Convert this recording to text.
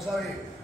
Vamos a ver.